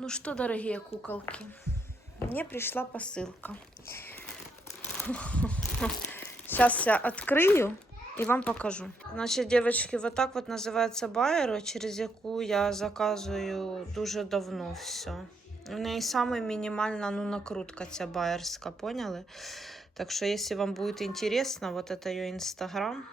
Ну что, дорогие куколки, мне пришла посылка. Сейчас я открою и вам покажу. Значит, девочки, вот так вот називається байер, через яку я заказую дуже давно все. У неї саме мінімальна ну, накрутка ця байерська, поняли? Так що, якщо вам буде інтересно, вот это її інстаграм,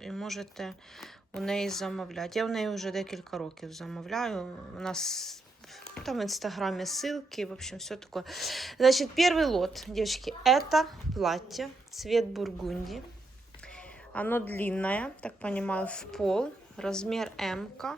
і можете у неї замовляти. Я в неї вже декілька років замовляю. У нас там в инстаграме ссылки, в общем, все такое. Значит, первый лот, девочки, это платье, цвет бургунди. Оно длинное, так понимаю, в пол, размер М. -ка.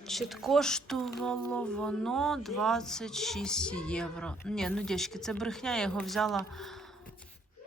Значить, коштувало воно 26 євро. Ні, ну, дівчатки, це брехня, я його взяла.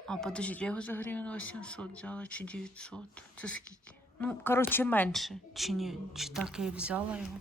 А, подождіть, я його за гривень 800 взяла чи 900. Це скільки? Ну, коротше, менше. Чи, ні, чи так я і взяла його.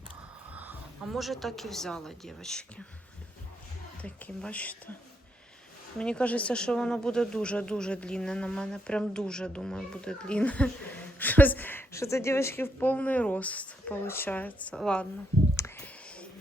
А може так і взяла, дівчатки. Такі, бачите. Мені кажеться, що воно буде дуже-дуже длинне на мене. Прям дуже, думаю, буде длинне. Щось, що це, дівчатки, в повний рост, виходить. Ладно.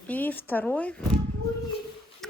И второй.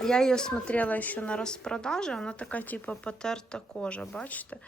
Я ее смотрела еще на распродаже. Она такая типа потерта кожа, бачите?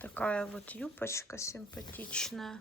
Такая вот юбочка симпатичная.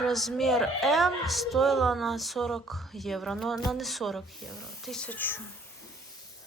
Размер М стоила на 40 євро. Но она не 40 євро, тисячу.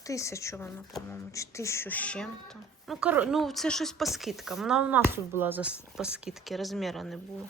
Тисячу вона, по-моєму, чи тисячу з чим-то. Ну, кор... ну, це щось по скидкам. Вона у нас тут була за... по скидки, розміру не було.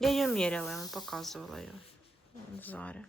Я її міряла, я вам показувала її в Заре.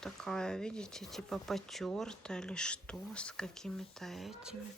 Такая, видите, типа потертая или что, с какими-то этими.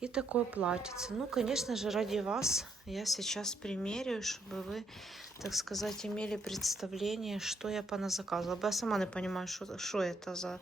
И такое платьице. Ну, конечно же, ради вас я сейчас примерю, чтобы вы, так сказать, имели представление, что я поназаказывала. Я сама не понимаю, что, что это за...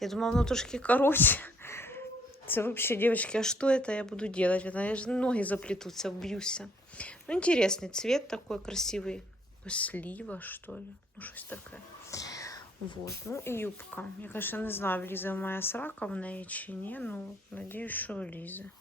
Я думала, воно трошки короче. Это вообще, девочки, а что это я буду делать? Я же ноги заплетутся, вбьюся. Ну, интересный цвет такой красивый. Слива, что ли? Ну, что такое. Вот. Ну і юбка. Я, конечно, не знаю, влізе моя срака в неї чи ні, ну, надіюсь, що влізе.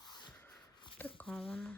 Така вона.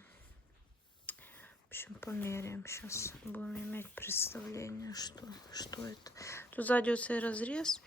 В общем, померяем сейчас. Будем иметь представление, что, что это. Тут сзади оцей разрез.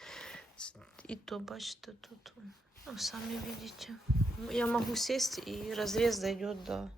И то, бачите, тут, ну, сами видите. Я могу сесть, и разрез дойдет до,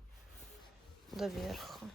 до верха.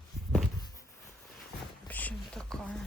В общем, такая.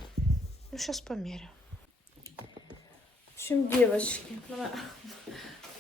Ну, сейчас померяем. В общем, девочки,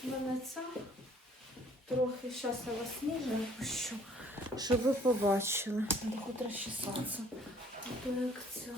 в мене ця трохи зараз я вас ніже опущу, щоб ви побачили. Треба хоч розчесатися. А то як ця.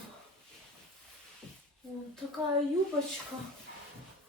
Вон юбочка.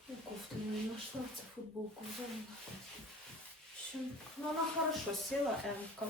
Ну, кофту не знайшла, це футболку взяла. В общем, ну вона хорошо сіла, М-ка.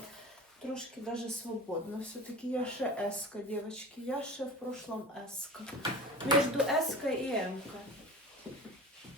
Трошки даже свободно. Все-таки я ще S-ка, девочки. Я ще в прошлом S-ка и M-ка.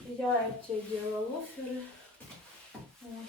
Я эти делала лоферы. Вот.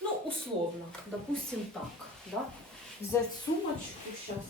Ну, условно, допустим так, да? Взять сумочку сейчас.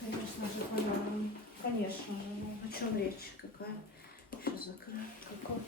Конечно же, понятно. Конечно же, ну, о чем речь какая? Сейчас закрою. Какой?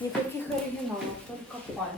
Никаких оригиналов, только паль.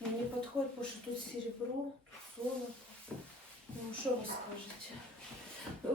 Мне не подходит, потому что тут серебро, тут золото. Ну, що ви скажете?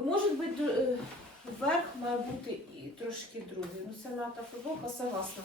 Може бути, е, верх має бути і трошки другий. Ну, це ната футболка, согласна.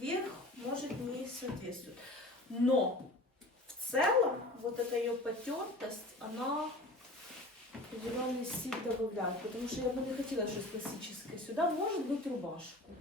Верх может не соответствует. Но в целом вот эта ее потертость, она определенный стиль добавляет. Потому что я бы не хотела что-то классическое. Сюда может быть рубашку.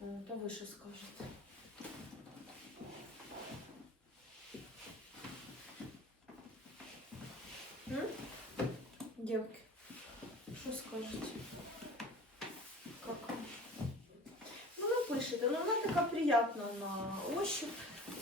Это выше скажете. М? Девки, что скажете? Как? Ну, напишите. Ну, вона така приятна на ощупь.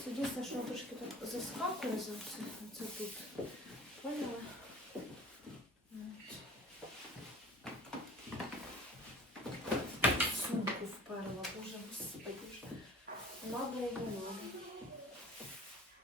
Це Единственное, що вона трошки так заскакує за це, це тут. Поняла? Сумку вперла, боже, господи. Надо его надо.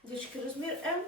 Девочки, размер М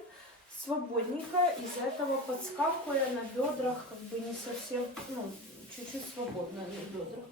свободненькая, из-за этого подскакивая на бедрах, как бы не совсем, ну, чуть-чуть свободно на бедрах.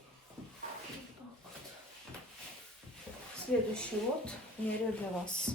Следующий лот меряю для вас.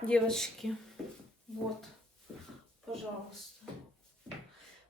Девочки, вот, пожалуйста.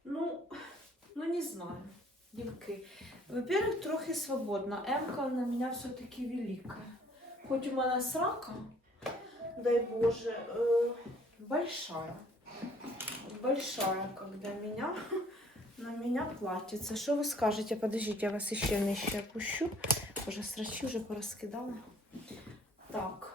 Ну, ну не знаю. Дівки. Во-первых, трохи свободна. М-ка на мене все-таки велика. Хоч у мене срака, дай Боже, э, большая. Большая, когда меня на меня платится. Что вы скажете? Подождите, я вас еще нижче опущу. Уже срачи уже пораскидала. Так.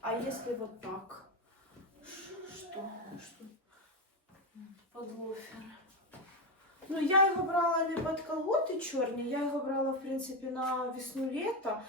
А если вот так? Ш- Что? Что? Под лофер. Ну, я його брала не під колготи чорні, я його брала, в принципі, на весну-літо,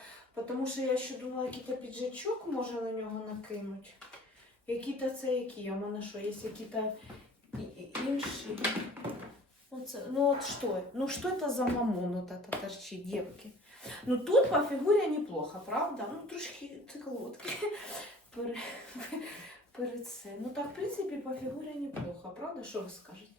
тому що я ще думала, який-то піджачок може на нього накинути. Які-то це які? А в мене що, є які-то і- і- інші? Ну, це, ну от що? Ну що це за мамон от это торчить, дівки? Ну тут по фігурі неплохо, правда? Ну трошки це колодки. Пере, перед це. Ну так, в принципі, по фігурі неплохо, правда? Що ви скажете?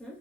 М?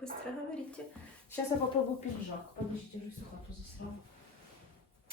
Быстро говорите. Сейчас я попробую пиджак. Подождите, Русю хату засрала.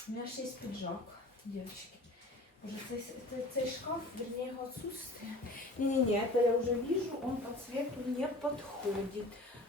У меня же есть пиджак, девочки. Уже цей шкаф, вернее, его отсутствие. Не-не-не, это я уже вижу, он по цвету не подходит.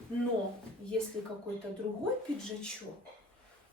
Но если какой-то другой пиджачок,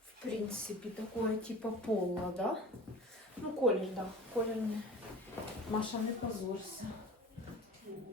в принципе, такое типа пола, да? Ну, колер, да, колер не. Маша, не позорься.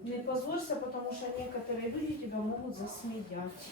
Не позорься, потому что некоторые люди тебя могут засмеять.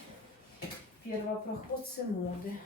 Первопроходцы моды.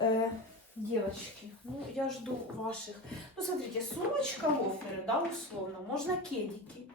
Э, девочки, ну я жду ваших. Ну смотрите, сумочка лоферы, да, условно. Можно кедики.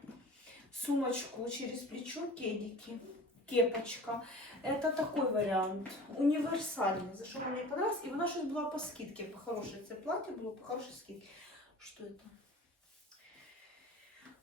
Сумочку через плечо кедики. Кепочка. Это такой вариант. Универсальный. За что мне понравилось. И вона щось була по скидке. По хорошей. Це платье было по хорошей скидке. Что это?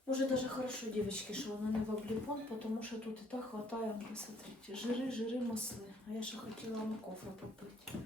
Может даже хорошо, девочки, что оно не в облепон, потому что тут и так хватает, посмотрите, жиры, жиры, масли. А я ще хотіла макофе попити.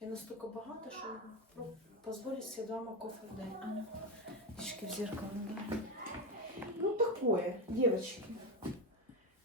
Я настолько багата, що про- позволить себе два макофе в день. А ну, трішки в зеркало надо. Ну такое, девочки.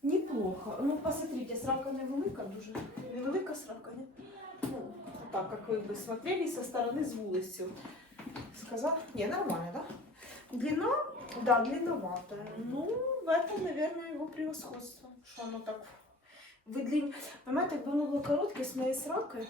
Неплохо. Ну, посмотрите, срака невелика, дуже. Невелика срака, ні? Ну, так, как вы бы смотрели со стороны с вулиці. Сказал? Не, нормально, да? Длина да, длинноватая. Ну, в этом, наверное, его превосходство. Что оно так выдлин... Понимаете, якби воно було коротке з моєю сракою,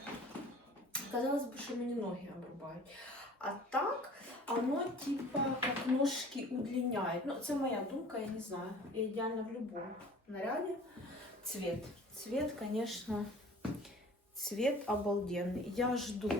казалось бы, що мені ноги обрубають. А так, оно типа как ножки удлиняет. Ну, це моя думка, я не знаю. Я идеально в любом наряде. Цвет. Цвет, конечно, цвет обалденный. Я жду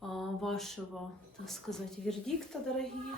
а, вашего, так сказать, вердикта, дорогие.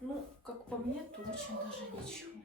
Ну, как по мне, то очень даже ничего.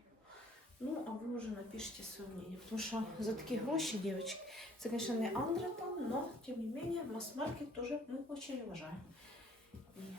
Ну, а вы уже напишите свое мнение. Потому что за такие гроши, девочки, это, конечно, не Андретон, но, тем не менее, масс-маркет тоже мы очень уважаем. И...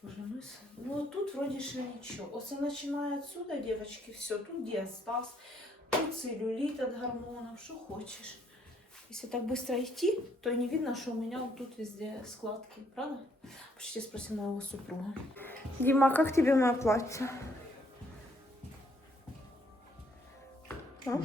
Боже, ну, тут вроде же ничего. Вот начиная отсюда, девочки, все, тут диастаз, тут целлюлит от гормонов, что хочешь. Если так быстро идти, то и не видно, что у меня вот тут везде складки, правда? Почти спросим моего супруга. Дима, а как тебе мое платье? А?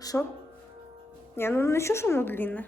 Что? Не, ну ничего, что оно длинное.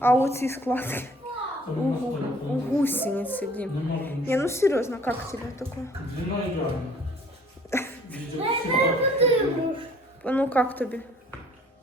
А вот эти складки у, гу- у гусеницы, Дим. Не, ну серьезно, как тебе такое? Ну как тобі?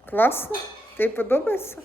Класно? Тобі подобається?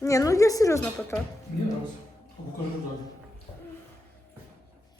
Ні, ну я серйозно питаю. Мне нравится. Покажу далі.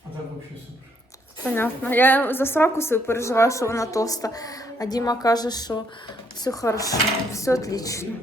А так вообще супер. Понятно. Я за сраку свою переживаю, що вона толста. А Дима каже, що все хорошо, все отлично.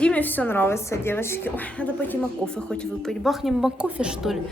Диме все нравится, девочки. Ой, надо пойти макофе хоть выпить. Бахнем макофе, что ли?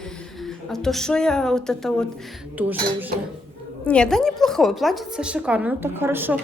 А то что я вот это вот тоже уже. Не, да неплохое, платьице шикарно, ну так хорошо,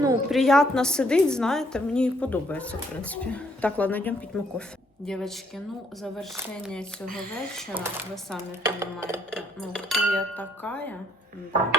ну, приятно сидить, знаєте, мені подобається, в принципі. Так, ладно, йдемо пити макофе. Девочки, ну, завершення цього вечора, ви самі розумієте, ну, хто я такая, да,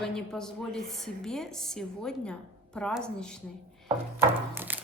чтобы не позволить себе сегодня праздничный,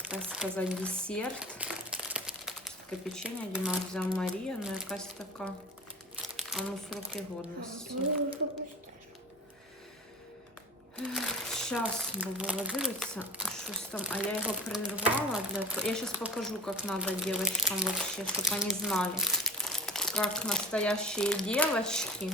так сказать, десерт. Таке печенье Діма взяв Марія, ну якась така, а ну сроки годності. Сейчас Бабова дивиться, щось там, а я його прервала для того. Я сейчас покажу, как надо девочкам вообще, чтобы они знали, как настоящие девочки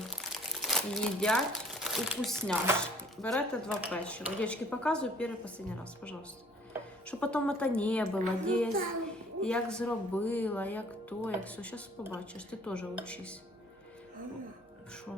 едят вкусняшки. берете два печива. Девочки, показую перший последний раз, пожалуйста. Щоб потім це не було десь, як зробила, як то, як все. Зараз побачиш, ти теж учись. Що?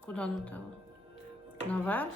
Куди нутеллу? Наверх?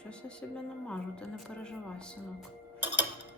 Щось я себе намажу, ти не переживай, синок.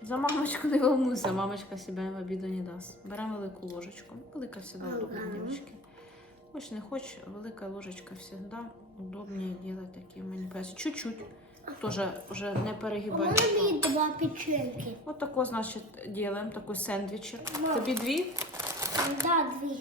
За мамочку не волнуйся, мамочка себе в обіду не дасть. Беремо велику ложечку. Велика завжди удобна, дівчатки. Хоч не хоч, велика ложечка завжди удобнее делать такі маніпуляції. Чуть-чуть. Тоже вже не У перегибай. мене є два печеньки. Вот такой, значит, делаем, такой сендвичик. Мам. Тобі дві? Да, дві.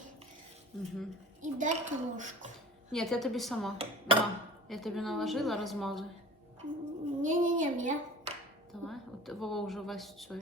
Угу. І дати ложку. Нет, я тобі сама. На, я тобі наложила, розмазуй. Ні-ні-ні, я. Давай. Вот Вова уже весь все.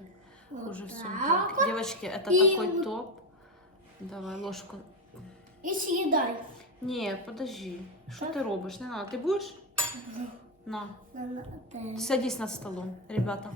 Вот Уже все. так. Так. Девочки, это И такой вот- топ. Давай ложку. І съедай. Не, подожди. Що ти робиш? Не надо. Ти будеш? На. На- на- те. Садись над столом, ребята.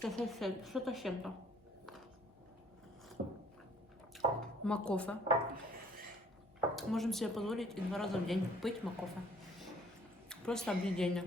Сейчас, сейчас, сейчас. Что-то с чем-то. Макофе. Можем себе позволить и два раза в день пить макофе. Просто объедение.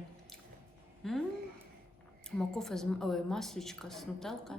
Макофе, ой, маслечко с нутелкой.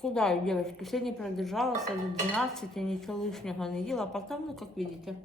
Худаю, девочки. Сегодня продержалась до 12, ничего лишнего не ела. Потом, ну, как видите,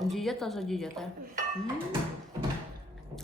диета за. М,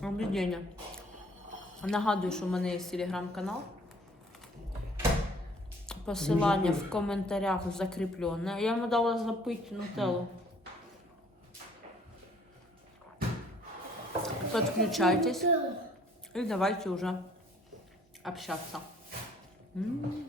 Объедение. Нагадую, що в мене є телеграм-канал. Посилання в коментарях закріплене. Я йому дала запити нутеллу. Подключайтесь. И давайте уже общаться. М,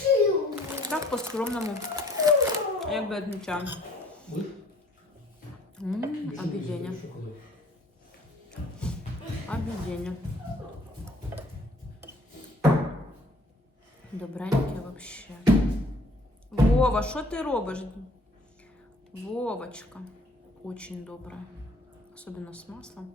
шив? Так по-скромному. Як би відмічаємо. Объедение. Объедение. Добреньке вообще. Вова, що ти робиш? Вовочка. Очень добре. Особенно с маслом.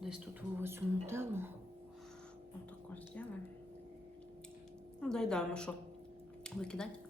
Десь тут Вова цю нутеллу. Вот такое сделаем. Ну, доедаємо, що? Викидати? М.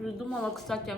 Придумала, кстати,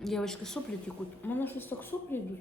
девочки, соплі текуть. У мене щось так соплі йдуть.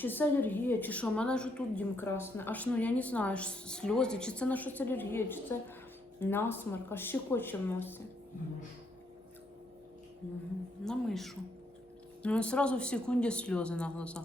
Чи це алергія, чи що? У мене ж тут дім красний. Аж ну я не знаю, аж сльози, чи це на щось алергія, чи це насморк, аж щекоче в носі. Думаешь, Мгм. На мишу. Ну і сразу в секунді сльози на глазах.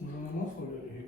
ну, на масло аллергия?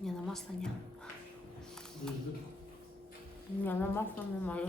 Ні, на масло ні. Есть быток. Ні, на масло немає.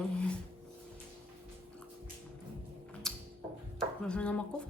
Може на макофе?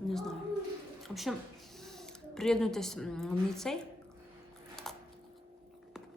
Не знаю. В общем, приєднуйтесь в мій цей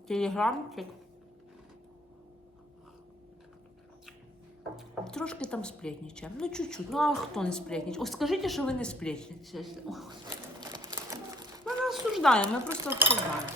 телеграмчик. Трошки там сплетничаємо. Ну, чуть-чуть. Ну, а хто не сплетничає? Ось скажіть, що ви не сплетничаєте. Ми не осуждаємо, ми просто обсуждаємо.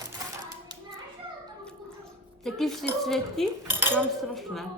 Такі всі святі, прям страшне.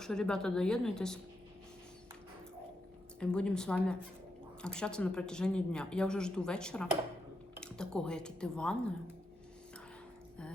Так что, ребята, доеднуйтесь. И будем с вами общаться на протяжении дня. Я уже жду вечера, такого, як іти в ванною,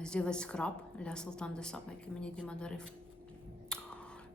сделать скраб для Султан Десап, який мені Діма дарив.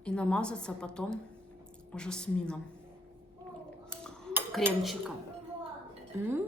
І намазаться потом жасмином, кремчиком. М,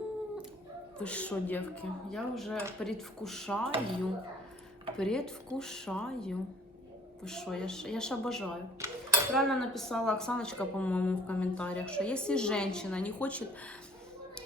Вы что, девки, я уже предвкушаю, предвкушаю Вы что, я ж, я ж обожаю. Правильно написала Оксаночка, по-моему, в комментариях, что если женщина не хочет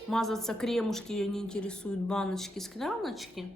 мазаться кремушки, ее не интересуют баночки, скляночки,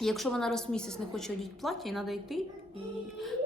якщо вона раз в місяць не хоче одіти плаття, їй треба йти і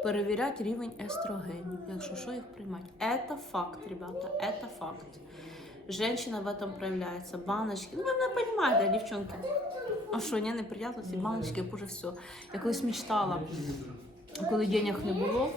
перевіряти рівень естрогенів, якщо що їх приймати. Это факт, ребята, это факт. Женщина в этом проявляется. Баночки. Ну, ви мене понимаете, девчонки. А що, ні, неприємно, ці баночки, боже, все. Я колись мечтала, Коли денег не було,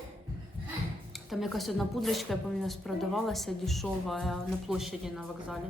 Там якась одна пудрочка, я пам'ятаю, продавалася дешева на площаді на вокзалі.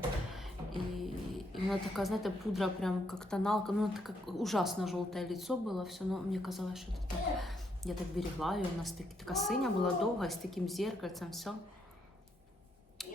І, і вона така, знаєте, пудра прям як тоналка. Ну, така ужасно жовте лицо було, все, ну, мені казалось, що це так. Я так берегла ее, у нас так, така синя була довга, з таким зеркальцем, все.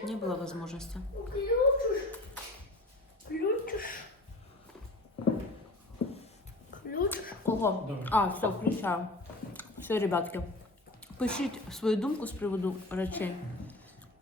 Не було возможности. Ключиш. Ключиш. Ключиш. Кого? А, все, включаю. Все, ребятки. Пишіть свою думку з приводу речей.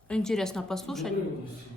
Інтересно послушать.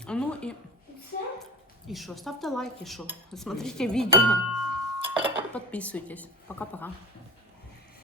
Ну і, Це і що? Ставте лайки, що? Смотрите відео. Подписуйтесь. Пока-пока.